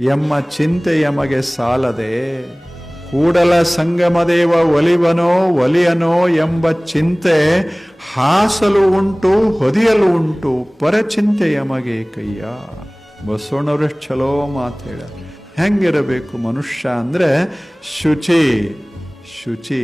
ಎಂಬ ಚಿಂತೆ ಎಮಗೆ ಸಾಲದೆ, ಕೂಡಲ ಸಂಗಮದೇವ ಒಲಿವನೋ ಒಲಿಯನೋ ಎಂಬ ಚಿಂತೆ ಹಾಸಲು ಉಂಟು, ಹೊದಿಯಲು ಉಂಟು, ಪರಚಿಂತೆ ಎಮಗೆ ಕಯ್ಯ ಬಸವಣ್ಣವ್ರ ಚಲೋ ಮಾತೇಳ ಹೆಂಗಿರಬೇಕು ಮನುಷ್ಯ ಅಂದ್ರೆ ಶುಚಿ ಶುಚಿ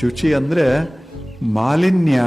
ಶುಚಿ ಅಂದ್ರೆ ಮಾಲಿನ್ಯ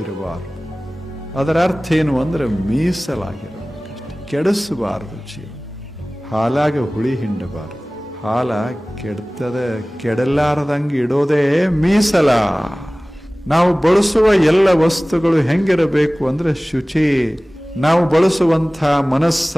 ಇರಬಾರ್ದು. ಅದರ ಅರ್ಥ ಏನು ಅಂದ್ರೆ ಮೀಸಲಾಗಿರಬೇಕು ಕೆಡಿಸಬಾರದು ಜೀವ. ಹಾಲಾಗ ಹುಳಿ ಹಿಂಡಬಾರದು. ಹಾಲ ಕೆಡ್ತದ, ಕೆಡಲಾರದಂಗೆ ಇಡೋದೇ ಮೀಸಲ. ನಾವು ಬಳಸುವ ಎಲ್ಲ ವಸ್ತುಗಳು ಹೆಂಗಿರಬೇಕು ಅಂದ್ರೆ ಶುಚಿ. ನಾವು ಬಳಸುವಂಥ ಮನಸ್ಸ,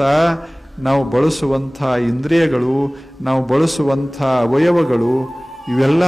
ನಾವು ಬಳಸುವಂಥ ಇಂದ್ರಿಯಗಳು, ನಾವು ಬಳಸುವಂಥ ಅವಯವಗಳು, ಇವೆಲ್ಲ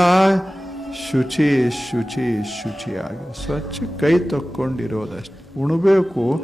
ಶುಚಿ ಶುಚಿ, ಶುಚಿಯಾಗಿ ಸ್ವಚ್ಛ ಕೈ ತೊಕ್ಕೊಂಡಿರೋದಷ್ಟು. ಉಣಬೇಕು,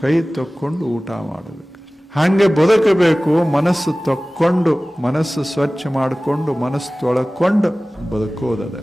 ಕೈ ತಕ್ಕೊಂಡು ಊಟ ಮಾಡಬೇಕು ಹಾಗೆ ಬದುಕಬೇಕು ಮನಸ್ಸು ತಕ್ಕೊಂಡು ಮನಸ್ಸು ಸ್ವಚ್ಛ ಮಾಡಿಕೊಂಡು ಮನಸ್ಸು ತೊಳಕೊಂಡು ಬದುಕೋದದ.